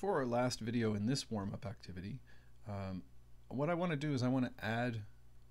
for our last video in this warm-up activity, um, what I want to do is I want to add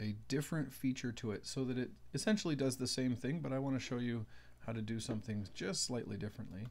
a different feature to it so that it essentially does the same thing, but I want to show you how to do something just slightly differently.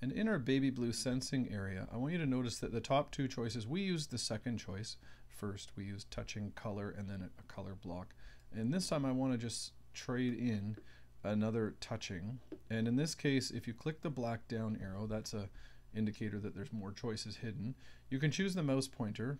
And in our baby blue sensing area, I want you to notice that the top two choices, we use the second choice first. We use touching color and then a color block. And this time I want to just trade in another touching. And in this case, if you click the black down arrow, that's a indicator that there's more choices hidden. You can choose the mouse pointer.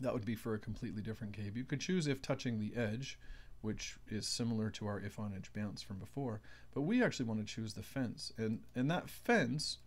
That would be for a completely different cave. You could choose if touching the edge, which is similar to our if on edge bounce from before, but we actually want to choose the fence. And, and that fence,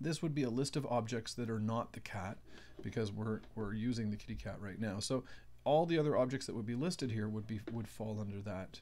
this would be a list of objects that are not the cat because we're, we're using the kitty cat right now. So all the other objects that would be listed here would be would fall under that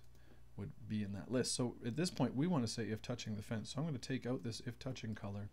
would be in that list. So at this point, we want to say if touching the fence. So I'm going to take out this if touching color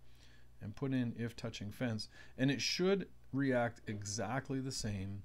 and put in if touching fence. And it should react exactly the same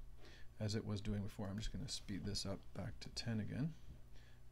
as it was doing before. I'm just going to speed this up back to 10 again,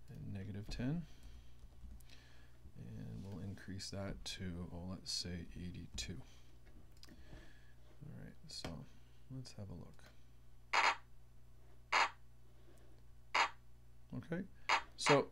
and negative 10. And we'll increase that to, oh, let's say 82. All right, so let's have a look. Okay, so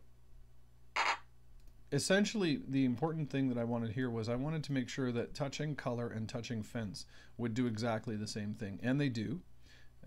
essentially the important thing that I wanted here was I wanted to make sure that touching color and touching fence would do exactly the same thing, and they do.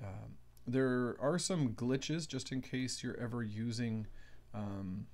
Um, there are some glitches just in case you're ever using um,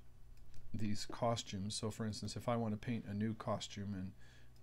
these costumes. So for instance, if I want to paint a new costume and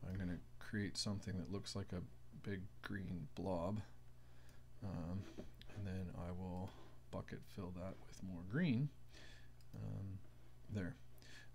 I'm going to create something that looks like a big green blob, um, and then I will bucket fill that with more green.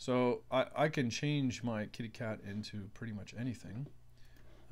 So I, I can change my kitty cat into pretty much anything.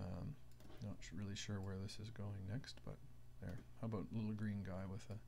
Um, not really sure where this is going next, but there. How about little green guy with a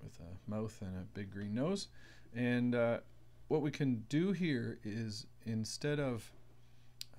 with a mouth and a big green nose? And uh, what we can do here is instead of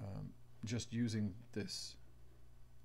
um, just using this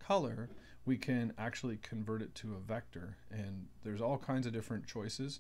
color, we can actually convert it to a vector. And there's all kinds of different choices.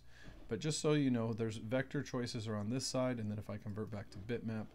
But just so you know, there's vector choices are on this side, and then if I convert back to bitmap,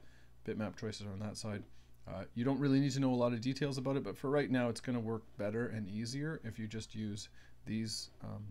bitmap choices are on that side. Uh, you don't really need to know a lot of details about it, but for right now, it's going to work better and easier if you just use these um,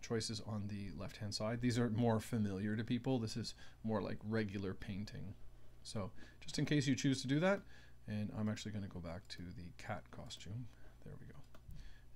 choices on the left-hand side. These are more familiar to people. This is more like regular painting. So just in case you choose to do that, and I'm actually going to go back to the cat costume. There we go.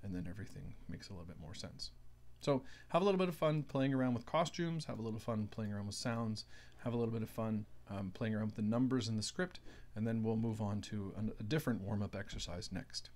And then everything makes a little bit more sense. So have a little bit of fun playing around with costumes, have a little fun playing around with sounds, have a little bit of fun um, playing around with the numbers in the script, and then we'll move on to a different warm-up exercise next.